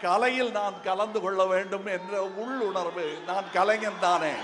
கலையில் நான் கலந்து கொள்ள வேண்டும் என்ற உள்ளுணர்வு நான் கலைஞன் தானே.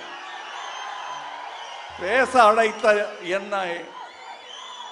பேச அழைத்த என்னை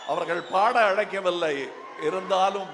அவர்கள் பாட அழைக்கவில்லை. இருந்தாலும்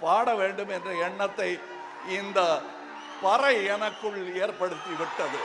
பாட வேண்டும் என்ற எண்ணத்தை இந்த பறை எனக்குள் ஏற்படுத்தி விட்டது.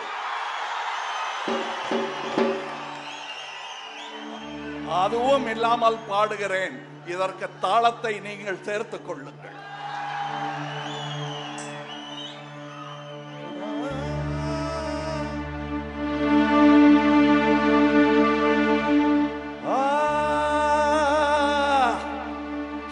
அதுவும் இல்லாமல் பாடுகிறேன். இதற்கு தாளத்தை நீங்கள் சேர்த்துக் கொள்ளுங்கள்.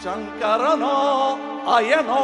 சங்கரனோ அயனோ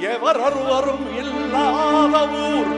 எவரொருவரும் இல்லாத ஊர்.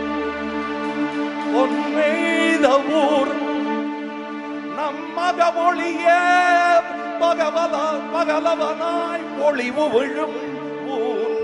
பொன்மெய்த ஊர். நம்மக ஒளியே பகவல பகலவனாய் பொழிவு விழும் ஊர்.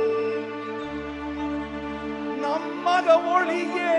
நம்மக ஒளியே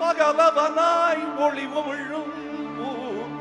பகலவனாய் ஒளிவு விழும் ஊர்.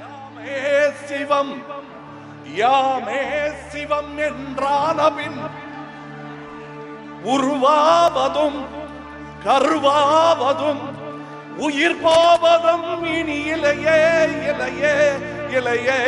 யாமே சிவம் யாமே சிவம் என்றானபின் உருவாவதும் கருவாவதும் உயிர் போவதும் இனி இலையே இலையே இலையே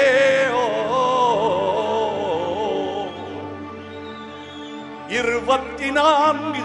ஓ. இருபத்தி நான்கு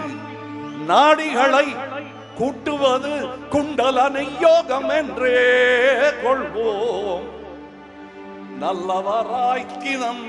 நாடிகளை கூட்டுவது குண்டலனை யோகம் என்றே கொள்வோம். நல்லவராய் தினம்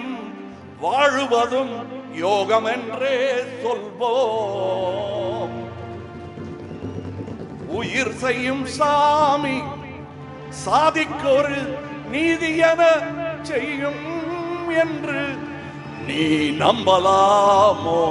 வாழுவதும் யோகம் என்றே சொல்வோம். உயிர் செய்யும் சாமி சாதிக்கொரு நீதி என செய்யும் என்று நீ நம்பலாமோ?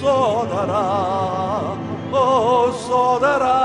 சோதரா ஓ சோதரா.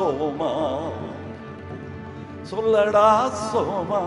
சோமா. சொல்லடா சோமா.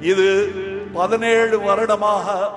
இது பதினேழு வருடமாக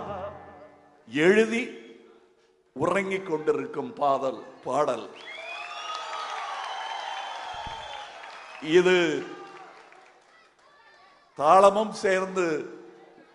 எழுதி உறங்கிக் கொண்டிருக்கும் பாதல் பாடல். இது தாளமும் சேர்ந்து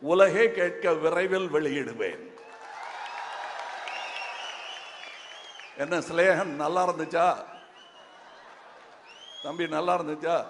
உலகே கேட்க விரைவில் வெளியிடுவேன். என்ன சிலேகன் நல்லா இருந்துச்சா? தம்பி நல்லா இருந்துச்சா?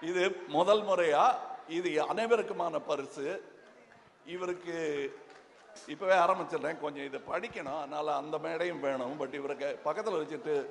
இது முதல் முறையா? இது அனைவருக்குமான பரிசு. இவருக்கு இப்பவே ஆரம்பிச்சிடுறேன். கொஞ்சம் இதை படிக்கணும். அதனால அந்த மேடையும் வேணும். பட் இவருக்கு பக்கத்தில் வச்சுட்டு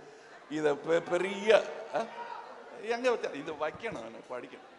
இதை பெ- பெரிய எங்கே எங்க வச்ச இது வைக்கணும். எனக்கு படிக்கணும்.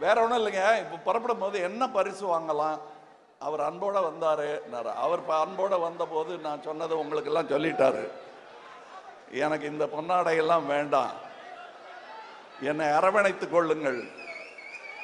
வேற ஒன்றும் இல்லைங்க. இப்போ புறப்படும் போது என்ன பரிசு வாங்கலாம்? அவர் அன்போடு வந்தார். அவர் இப்போ அன்போடு வந்தபோது நான் சொன்னதை உங்களுக்கெல்லாம் சொல்லிட்டாரு. எனக்கு இந்த பொன்னாடையெல்லாம் வேண்டாம். என்னை அரவணைத்துக் கொள்ளுங்கள்.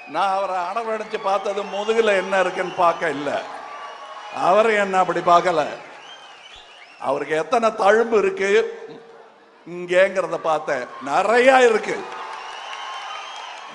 நான் அவரை அரவணைச்சு பார்த்தது முதுகில் என்ன இருக்குன்னு பார்க்க இல்லை. அவர் என்ன அப்படி பார்க்கல. அவருக்கு எத்தனை தழும்பு இருக்கு? இங்கேங்கிறத பார்த்தேன். நிறைய இருக்கு.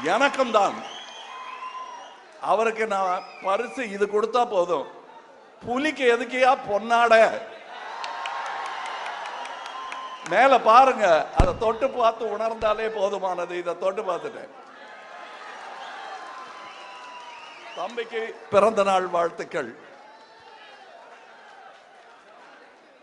எனக்கும் தான். அவருக்கு நான் பரிசு இது கொடுத்தா போதும். புலிக்கு எதுக்கியா பொன்னாட? மேல பாருங்க அதை தொட்டு பார்த்து உணர்ந்தாலே போதுமானது. இதை தொட்டு பார்த்துட்டேன். தம்பிக்கு பிறந்த நாள் வாழ்த்துக்கள்.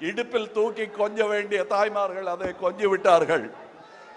இடுப்பில் தூக்கி கொஞ்ச வேண்டிய தாய்மார்கள் அதை கொஞ்சி விட்டார்கள்.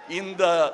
இந்த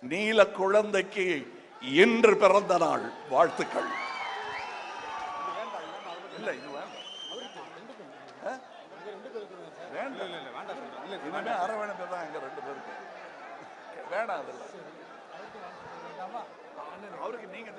நீல குழந்தைக்கு இன்று பிறந்த நாள். வாழ்த்துக்கள். இல்ல இது வேண்டாம். அவருக்கு நீங்க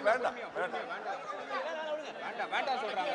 வேண்டாம். வேண்டாம். வேண்டாம் வேண்டாம் சொல்றாங்க.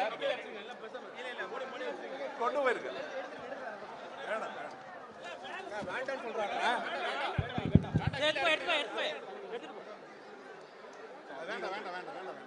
கொண்டு போயிருக்க வேண்டாம் வேண்டாம் இது வேண்டாம்.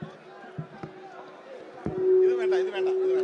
இது வேண்டாம் இது வேண்டாம்.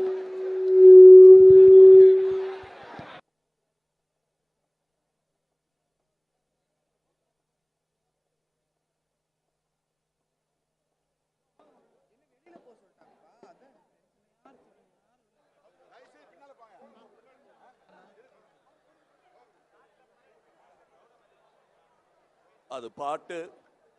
அது பாட்டு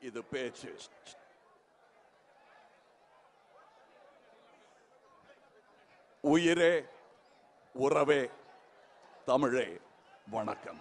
இது பேச்சு. உயிரே உறவே தமிழே வணக்கம்.